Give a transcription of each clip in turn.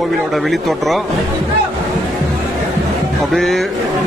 கோவிலோட வெளித்தோற்றம். அப்படியே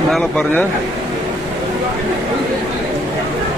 மேலே பாருங்க.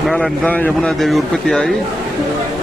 மேலே தான் யமுனா தேவி உற்பத்தி ஆகி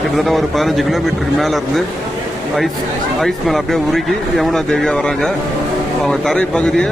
கிட்டத்தட்ட ஒரு பதினஞ்சு கிலோமீட்டருக்கு மேலே இருந்து ஐஸ் ஐஸ் மேலே அப்படியே உருகி யமுனா தேவியாக வராங்க. அவங்க தரை பகுதியை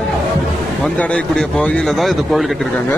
வந்தடையக்கூடிய பகுதியில் தான் இந்த கோவில் கட்டியிருக்காங்க.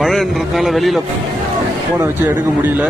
மழைன்றதுனால வெளியில் போனை வச்சு எடுக்க முடியல.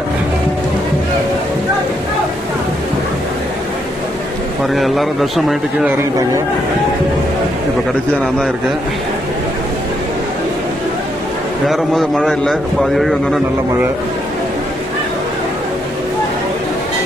பாருங்க எல்லாரும் தர்ஷனம் பண்ணிட்டு கீழே இறங்கிட்டாங்க. இப்போ கடைசியாக நான் தான் இருக்கேன். ஏறும் போது மழை இல்லை. பாதி வழி வந்தோடனே நல்ல மழை.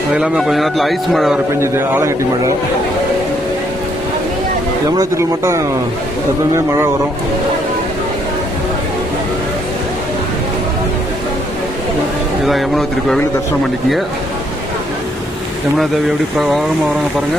அது இல்லாமல் கொஞ்ச நேரத்தில் ஐஸ் மழை வர பெஞ்சுது ஆலங்கட்டி மழை. யமுனா மட்டும் எப்பவுமே மழை வரும். இதான் யமுனா திருக்கோவில் தரிசனம் பண்ணிக்கங்க. யமுனா தேவி எப்படி பிரகாரமாக வராங்க பாருங்க.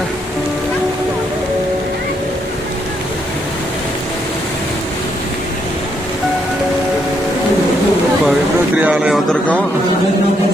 இப்போ யமுனோத்திரி ஆலயம் வந்திருக்கோம்.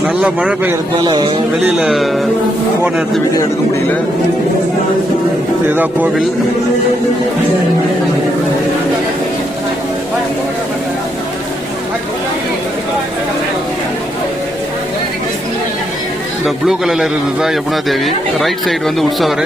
நல்ல மழை பெய்யறதுனால வெளியில போன் எடுத்து வீடியோ எடுக்க முடியல. இதுதான் கோவில். இந்த ப்ளூ கலர்ல இருந்தது தான் யமுனா தேவி? ரைட் சைடு வந்து உற்சவர்.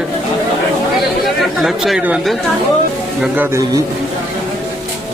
லெஃப்ட் சைடு வந்து கங்கா தேவி.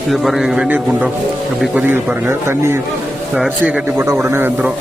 இது பாருங்க இங்க வெந்நீர் குண்டம். அப்படி கொதிக்குது பாருங்க. தண்ணி இந்த அரிசியை கட்டி போட்டால் உடனே வெந்துடும்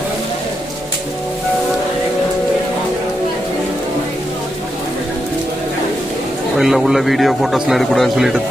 இல்லை உள்ள வீடியோ ஃபோட்டோஸ்லாம் எடுக்கக்கூடாதுன்னு சொல்லிட்டு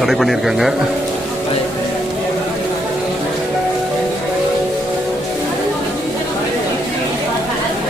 தடை பண்ணியிருக்காங்க.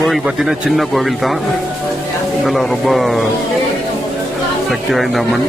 கோவில் பார்த்தீங்கன்னா சின்ன கோவில் தான். இதெல்லாம் ரொம்ப சக்தி வாய்ந்த அம்மன்.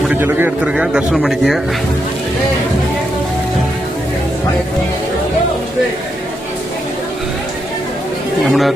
முடிஞ்ச அளவுக்கு எடுத்திருக்கேன். தரிசனம் பண்ணிக்கங்க.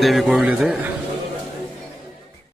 தேவி கோவில் இது.